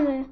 nagrywamy.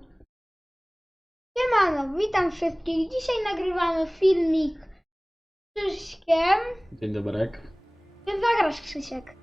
Siemano, witam wszystkich. Dzisiaj nagrywamy filmik z Krzyśkiem. Dzień dobry. Ty zagrasz Krzysiek.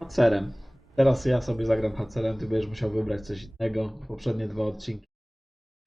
Hacerem. Teraz ja sobie zagram hacerem, ty będziesz musiał wybrać coś innego. Poprzednie dwa odcinki.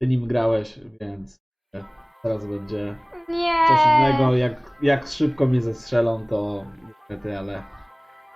Ty nim grałeś, więc teraz będzie Nie. coś innego. Jak, jak szybko mnie zestrzelą, to niestety, ale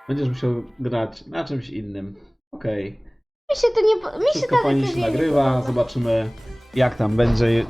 będziesz musiał grać na czymś innym. Okej. Mi się to nie po- mi się Wszystko ta fajnie się decyzja nie nagrywa. podoba. Zobaczymy jak tam będzie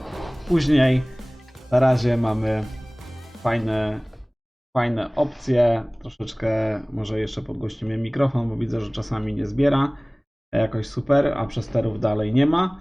później. Na razie mamy fajne, fajne opcje. Troszeczkę może jeszcze podgłośnimy mikrofon, bo widzę, że czasami nie zbiera jakoś super, a przesterów dalej nie ma.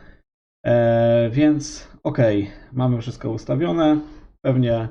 E, więc okej, mamy wszystko ustawione. Pewnie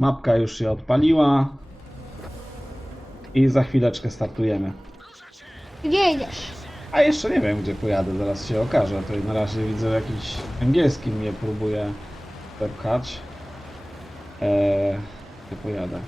mapka już się odpaliła. I za chwileczkę startujemy. Gdzie jedziesz? A jeszcze nie wiem, gdzie pojadę, zaraz się okaże. To na razie widzę jakiś angielski mnie próbuje wepchać. Eee, gdzie pojadę?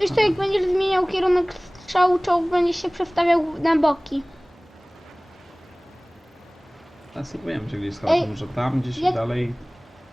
Wiesz to jak będziesz zmieniał kierunek strzału, czołg będzie się przestawiał na boki. A spróbujemy się gdzieś schować, Ej, może tam gdzieś jak- dalej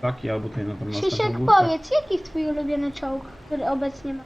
taki albo tutaj na pewno Krzysiek, powiedz, jaki jest twój ulubiony czołg, który obecnie ma?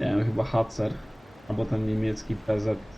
Nie wiem, chyba Hatzer. Albo ten niemiecki PZ.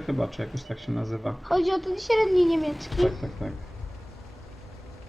Chyba, czy jakoś tak się nazywa. Chodzi o ten średni niemiecki. Tak, tak, tak.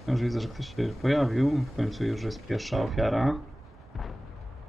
Już widzę, że ktoś się pojawił. W końcu już jest pierwsza ofiara.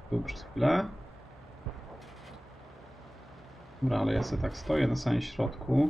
Tu przez chwilę. Dobra, ale ja sobie tak stoję na samym środku.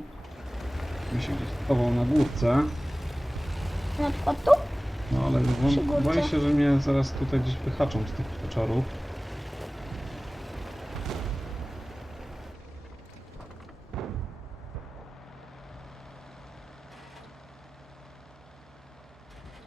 Mi się gdzieś schował na górce. Na przykład tu? No ale Przy bo, górce. boję się, że mnie zaraz tutaj gdzieś wyhaczą z tych wieczorów.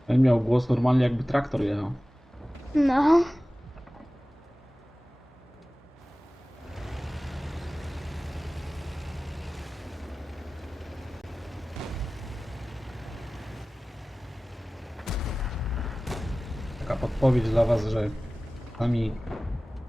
Ten miał głos normalnie jakby traktor jechał. No. Taka podpowiedź dla Was, że sami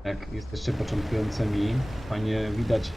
jak jesteście początkującymi, fajnie widać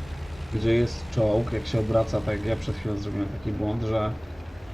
gdzie jest czołg, jak się obraca, tak jak ja przed chwilą zrobiłem taki błąd, że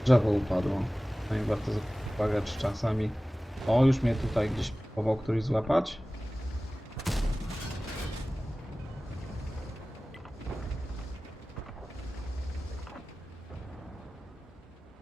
drzewo upadło. No i warto uwagę, czy czasami... O, już mnie tutaj gdzieś próbował któryś złapać.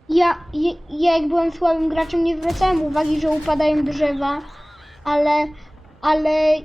Ja, ja, ja jak byłem słabym graczem nie zwracałem uwagi, że upadają drzewa, ale, ale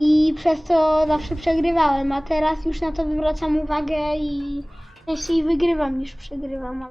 i przez to zawsze przegrywałem, a teraz już na to zwracam uwagę i częściej wygrywam niż przegrywam,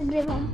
wygrywam.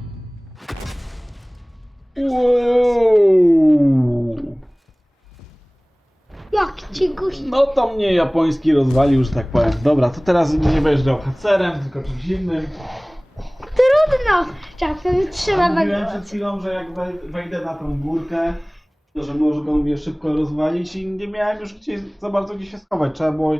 Wow! Jak ci gość... No to mnie japoński rozwalił, że tak powiem. Dobra, to teraz nie grał hacerem, tylko czymś innym. Trudno! Czasem trzeba Mówiłem przed chwilą, że jak wej- wejdę na tą górkę, to że mogę mnie szybko rozwalić i nie miałem już gdzie za bardzo gdzie się schować. Trzeba było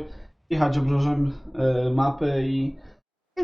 jechać obrzeżem e, mapy i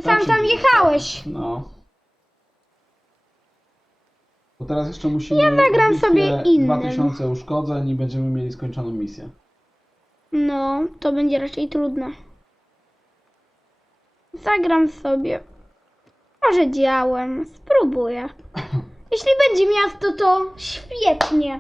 Sam tam jechałeś. no. Bo teraz jeszcze musimy... Ja zagram bitwie sobie innym. 2000 uszkodzeń i będziemy mieli skończoną misję. No, to będzie raczej trudne. Zagram sobie. Może działem. Spróbuję. Jeśli będzie miasto, to świetnie.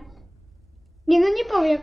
Nie no, nie powiem.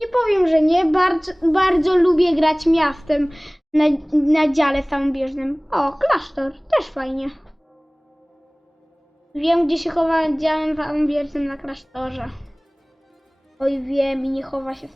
Nie powiem, że nie. Bardzo, bardzo lubię grać miastem na, na dziale samobieżnym. O, klasztor. Też fajnie. Wiem, gdzie się chowa działem samobieżnym na klasztorze. Oj, wiem i nie chowa się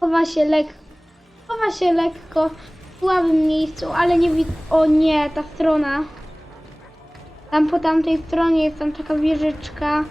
Chowa się lekko. Chowa się lekko w słabym miejscu, ale nie widzę. O nie, ta strona. Tam po tamtej stronie jest tam taka wieżyczka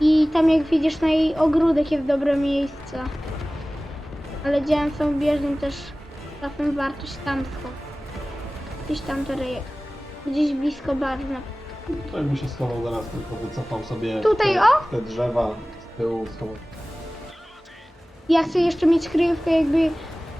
i tam jak widzisz na jej ogródek jest dobre miejsce. Ale działem są bieżnym też czasem warto się tam schować. Gdzieś tam to reje. Gdzieś blisko baru. na- Tutaj bym się schował zaraz, tylko wycofał sobie Tutaj, te, o! te drzewa z tyłu. Schował. Ja chcę jeszcze mieć kryjówkę, jakby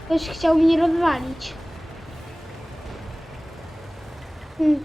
ktoś chciał mnie rozwalić. Hmm.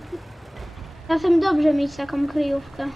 Czasem dobrze mieć taką kryjówkę.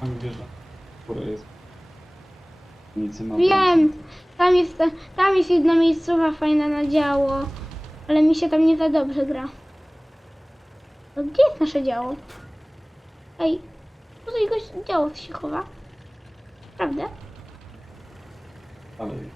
Tam wieża, która jest. Nic nie ma. Wiem, tam jest, tam jest jedna miejscowa fajna na działo, ale mi się tam nie za dobrze gra. A Gdzie jest nasze działo? Ej, tutaj goś działo się chowa. Prawda? Dalej.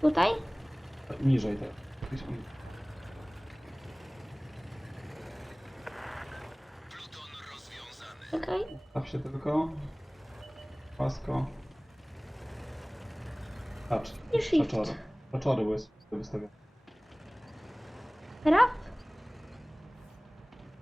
Tutaj? Niżej teraz. Gdzieś niżej. Czekaj. Staw się tylko. Pasko. Patrz. I shift. Były wystawione. Teraz?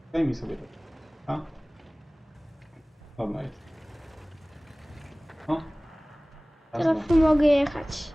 Zdejmij sobie to. A? Dobra jest. O. Teraz Teraz mogę jechać.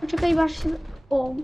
Poczekaj, masz się... O,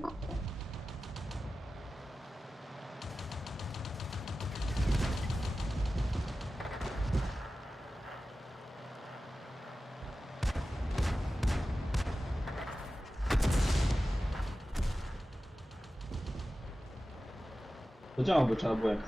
To działo trzeba było, jak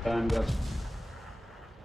chciałem grać.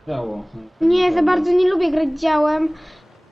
Działo. Nie, za bardzo nie lubię grać działem,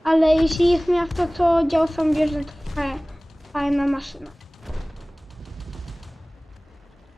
ale jeśli jest miasto, to dział sam bierze to fa- fajna maszyna.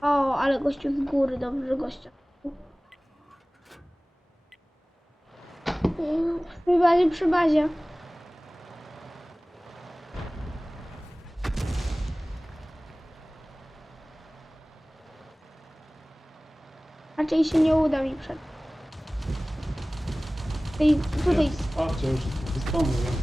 O, ale gościu z góry, dobrze gościa. Mm, Przy bazie, przy bazie. Raczej się nie uda mi przed. Tutaj, tutaj Patrzcie, już z tej strony, więc...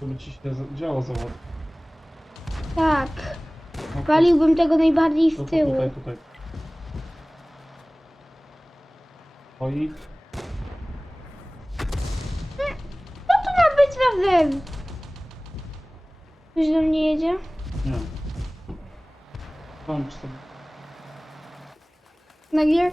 Żeby ci się za- działo zawodzi. tak. No, Waliłbym tego najbardziej to- z to tyłu. Tutaj, tutaj. Oj. Co to ma być razem? Ktoś do mnie jedzie? Nie. Kończ sobie. Na G?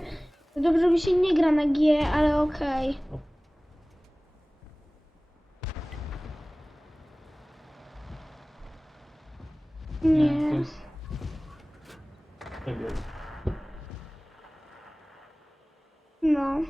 Dobrze mi się nie gra na G, ale okej. Nie, to Nie. jest... Tego. No.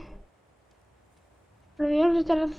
Ale wiem, że teraz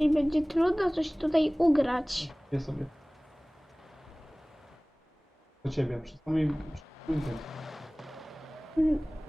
mi będzie trudno coś tutaj ugrać. Ja sobie. Do ciebie, przed samym... przed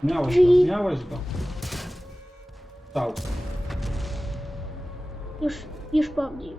Miałeś Drzwi. go, miałeś go. Stał. Już, już po mnie.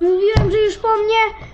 Mówiłem, że już po mnie.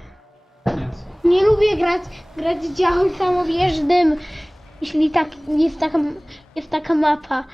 Nie lubię grać, grać działem samobieżnym, jeśli tak jest taka, jest taka mapa.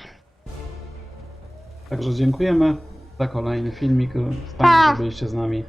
Także dziękujemy za kolejny filmik. Pa. Fajnie, że byliście z nami.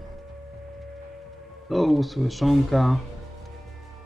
Do usłyszonka.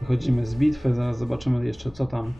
Wychodzimy z bitwy. Zaraz zobaczymy jeszcze co tam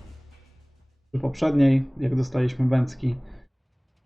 przy poprzedniej, jak dostaliśmy bęcki.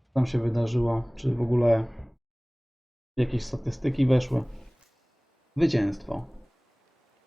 Co tam się wydarzyło. Czy w ogóle jakieś statystyki weszły. Zwycięstwo.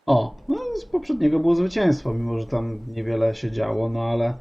O, no z poprzedniego było zwycięstwo, mimo że tam niewiele się działo, no ale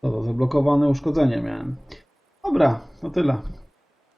to, to zablokowane uszkodzenie miałem. Dobra, to tyle.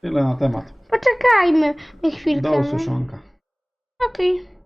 Tyle na temat. Poczekajmy na chwilkę. Do usłyszonka. Okej.